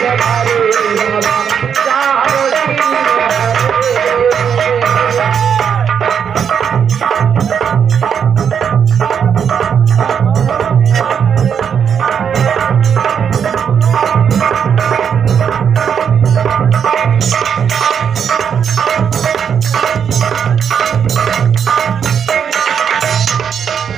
चरण बसी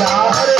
चार